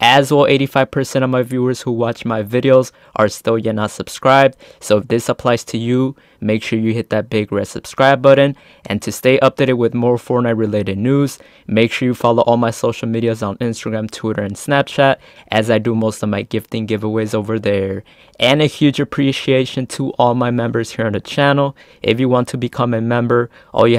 As well, 85% of my viewers who watch my videos are still yet not subscribed. So if this applies to you, make sure you hit that big red subscribe button. And to stay updated with more Fortnite related news, make sure you follow all my social medias on Instagram, Twitter, and Snapchat as I do most of my gifting giveaways over there. And a huge appreciation to all my members here on the channel. If you want to become a member, all you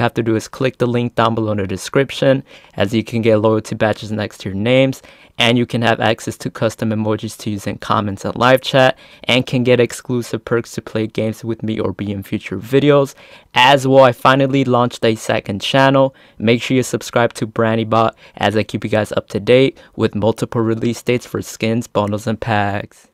have to do is click the link down below in the description as you can get loyalty badges next to your names and you can have access to custom emojis to use in comments and live chat and can get exclusive perks to play games with me or be in future videos. As well i finally launched a second channel. Make sure you subscribe to BraniBot as i keep you guys up to date with multiple release dates for skins bundles and packs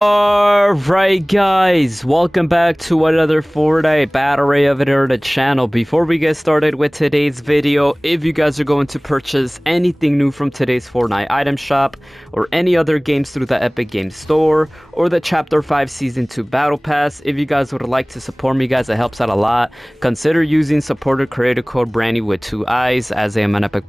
Alright guys, welcome back to another Fortnite Battery video the channel. Before we get started with today's video, if you guys are going to purchase anything new from today's Fortnite item shop, or any other games through the Epic Games Store, or the Chapter 5 Season 2 Battle Pass, if you guys would like to support me guys, it helps out a lot. Consider using supporter creator code Brani with two eyes, as I am an Epic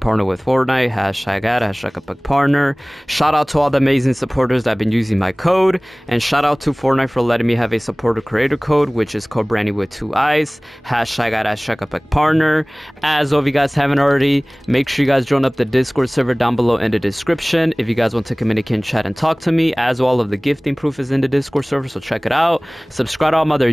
partner with Fortnite, hashtag ad, hashtag Epic partner. Shout out to all the amazing supporters that have been using my code. And shout out to Fortnite for letting me have a supporter creator code, which is called Brani with two eyes. Hashtag at hashtag partner. As well, if you guys haven't already, make sure you guys join up the Discord server down below in the description. If you guys want to communicate in chat and talk to me, as well of the gifting proof is in the Discord server, so check it out. Subscribe to all my other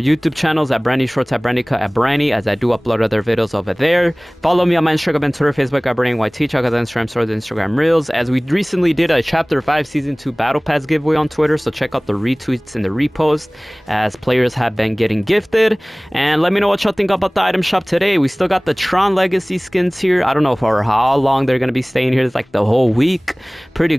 YouTube channels at Brani Shorts at Brani Cuh at Brani, as I do upload other videos over there. Follow me on my Instagram and Twitter, Facebook at Brani YT. Check out the Instagram stories, Instagram Reels. As we recently did a Chapter 5 Season 2 Battle Pass giveaway on Twitter, so check out the retweets and the repost as players have been getting gifted. And let me know what y'all think about the item shop today. We still got the Tron Legacy skins here. I don't know for how long they're going to be staying here. It's like the whole week. Pretty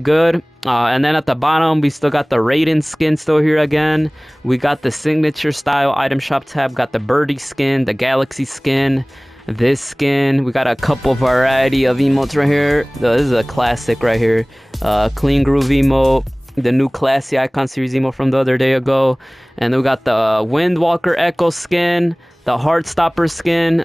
good. Uh, and then at the bottom, we still got the Raiden skin still here again. We got the signature style item shop tab. Got the Birdie skin, the Galaxy skin, this skin. We got a couple variety of emotes right here. This is a classic right here. Uh, clean groove emote the new classy icon series emo from the other day ago. And we got the uh, windwalker echo skin the heartstopper skin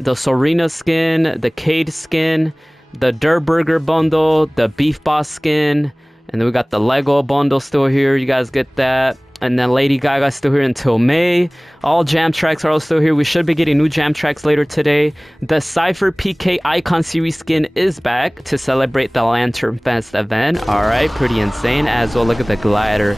the sorana skin the cade skin the dirt burger bundle the beef boss skin and then we got the lego bundle still here. You guys get that and then Lady Gaga is still here until May. All jam tracks are still here. We should be getting new jam tracks later today. The Cypher PK Icon Series skin is back to celebrate the Lantern Fest event. Alright, pretty insane. As well, look at the glider.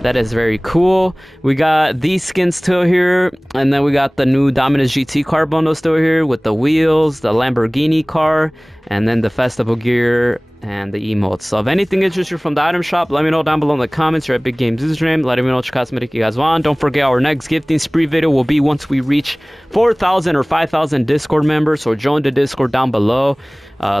That is very cool. We got these skins still here. And then we got the new Dominus GT car bundle still here with the wheels, the Lamborghini car, and then the festival gear and the emotes. So if anything interests you from the item shop, let me know down below in the comments or at Epic Games username. Let me know which cosmetic you guys want. Don't forget our next gifting spree video will be once we reach 4,000 or 5,000 Discord members. So join the Discord down below. Uh,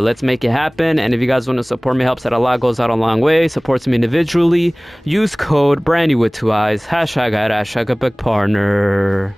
let's make it happen. And if you guys want to support me, helps out a lot, goes out a long way. Supports me individually. Use code Brani with two eyes. Hashtag at hashtag epic partner.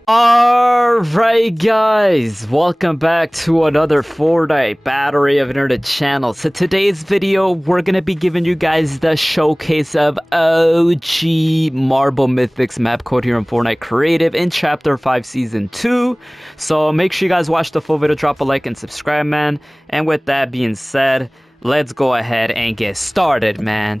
Alright guys, welcome back to another Fortnite Battery of Internet channel. So today's video, we're gonna be giving you guys the showcase of OG Marvel Mythics map code here in Fortnite Creative in Chapter 5 Season 2. So make sure you guys watch the full video, drop a like and subscribe man. And with that being said, let's go ahead and get started, man.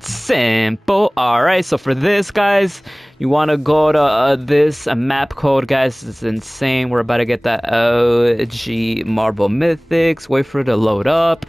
Simple. All right, so for this, guys, you want to go to uh, this uh, map code, guys. It's insane. We're about to get that OG Marvel Mythics. Wait for it to load up.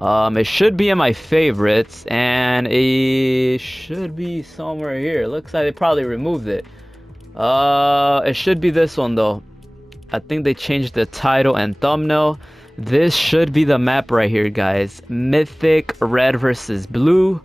Um, it should be in my favorites, and it should be somewhere here. Looks like they probably removed it. Uh, it should be this one, though. I think they changed the title and thumbnail. This should be the map right here, guys. Mythic Red versus Blue.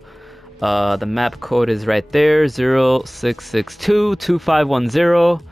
Uh, the map code is right there 0662 2510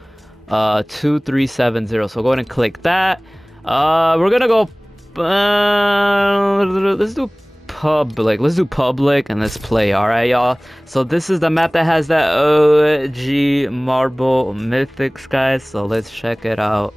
uh, 2370. So go ahead and click that. Uh, we're gonna go. Uh, let's do public. Let's do public and let's play. All right, y'all. So this is the map that has that OG Marvel Mythics, guys. So let's check it out.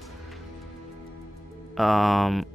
Um.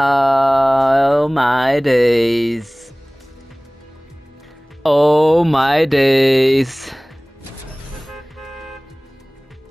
Oh my days. Oh my days.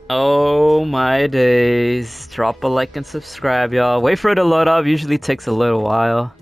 Oh my days. Drop a like and subscribe, y'all. Wait for it to load up. Usually takes a little while.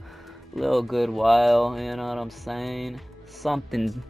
Little good while, you know what I'm saying? Something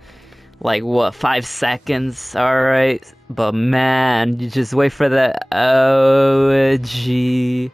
like what, five seconds, alright? But man, you just wait for the OG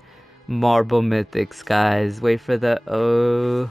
Marvel Mythics, guys. Wait for the OG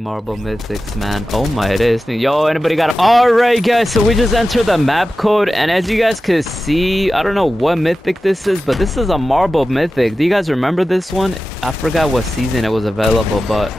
Marvel Mythics, man. Oh my, it is. Yo, anybody got it? Alright, guys, so we just entered the map code, and as you guys could see, I don't know what Mythic this is, but this is a Marvel Mythic. Do you guys remember this one? I forgot what season it was available, but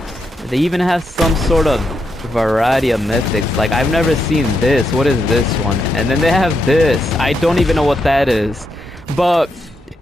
they even have some sort of variety of mythics. Like, I've never seen this. What is this one? And then they have this. I don't even know what that is. But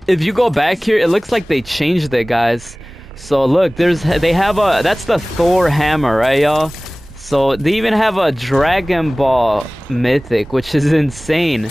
if you go back here, it looks like they changed it, guys. So look, there's they have a that's the Thor hammer, right, y'all? So they even have a Dragon Ball mythic, which is insane.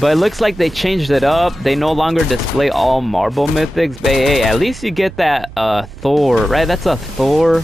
But it looks like they changed it up. They no longer display all marvel mythics. But hey, at least you get that uh, Thor, right? That's a Thor.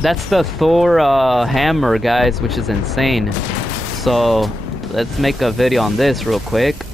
That's the Thor uh, hammer, guys, which is insane. So let's make a video on this real quick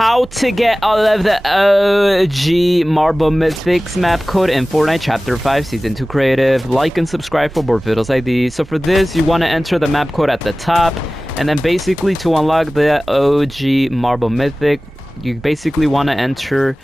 how to get all of the OG Marvel Mythics map code in Fortnite Chapter 5 Season 2 Creative. Like and subscribe for more videos like these. So for this, you want to enter the map code at the top. And then basically to unlock the OG Marvel Mythic, you basically want to enter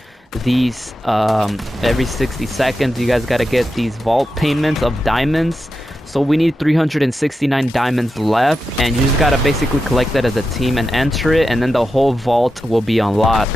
these um, every 60 seconds. You guys got to get these vault payments of diamonds. So we need 369 diamonds left and you just gotta basically collect that as a team and enter it and then the whole vault will be unlocked.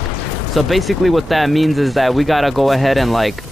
So basically what that means is that we gotta go ahead and like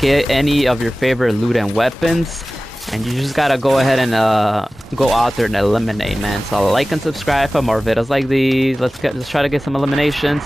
get any of your favorite loot and weapons and you just gotta go ahead and uh, go out there and eliminate man. So like and subscribe for more videos like these. Let's get let's try to get some eliminations.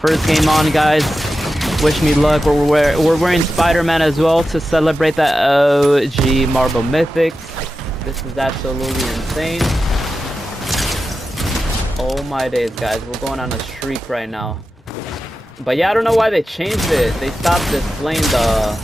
First game on guys. Wish me luck. We're, we're, we're wearing Spider-Man as well to celebrate the OG Marvel Mythics. This is absolutely insane. Oh my days, guys. We're going on a streak right now. But yeah, I don't know why they changed it. They stopped displaying the...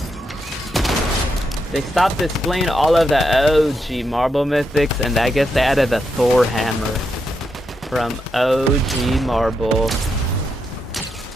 They stopped displaying all of the OG Marvel Mythics, and I guess they added the Thor Hammer from OG Marvel.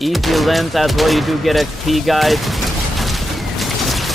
Easy elims as well, you do get XP, guys.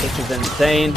Which is insane.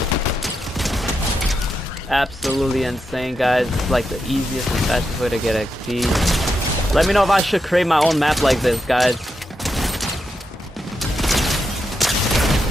Absolutely insane, guys. It's like the easiest and fastest way to get XP. Let me know if I should create my own map like this, guys.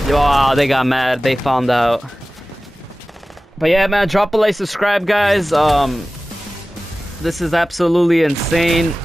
Wow, they got mad. They found out. But yeah, man, drop a like, subscribe, guys. Um, this is absolutely insane.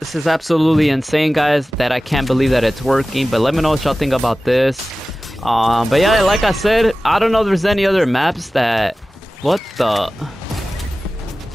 This is absolutely insane, guys, that I can't believe that it's working. But let me know what y'all think about this. Um, but yeah, like I said, I don't know if there's any other maps that... What the...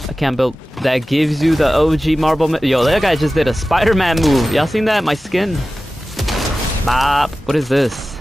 I can't build... That gives you the OG marvel... Yo, that guy just did a Spider-Man move. Y'all seen that? My skin? Bop. What is this?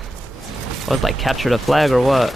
What, like capture the flag or what?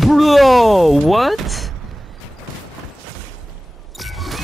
Bro, what?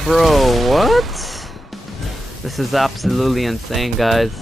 Bro, what? This is absolutely insane, guys.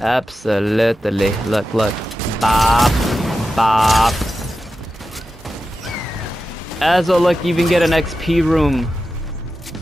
Absolutely. Look, look. Bop. Bop. As Azo, look, you even get an XP room.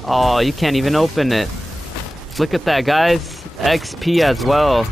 Oh, you can't even open it. Look at that, guys. XP as well.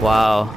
Wow.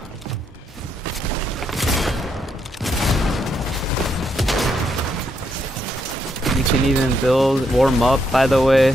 Can even build, warm up, by the way.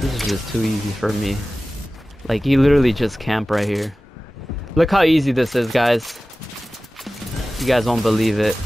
This is just too easy for me. Like, you literally just camp right here. Look how easy this is, guys. You guys won't believe it.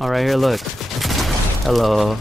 Alright, here, look. Hello.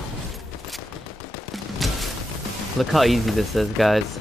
Look how easy this is, guys.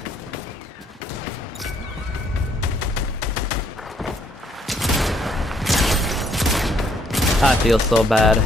I feel so bad.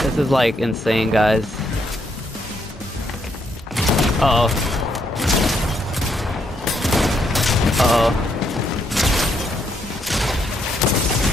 This is like insane, guys. Uh oh. Uh oh.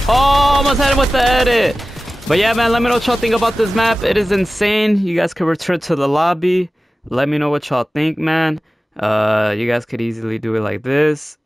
Oh, almost had him with the edit. But yeah, man, let me know what y'all think about this map. It is insane. You guys could return to the lobby. Let me know what y'all think, man. Uh, you guys could easily do it like this.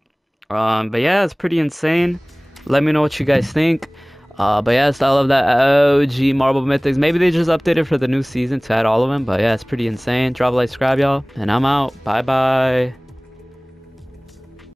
Um, but yeah, it's pretty insane. Let me know what you guys think. Uh, but yeah, I love that OG Marvel Mythics. Maybe they just updated for the new season to add all of them. But yeah, it's pretty insane. Drop a like, subscribe, y'all. And I'm out. Bye-bye.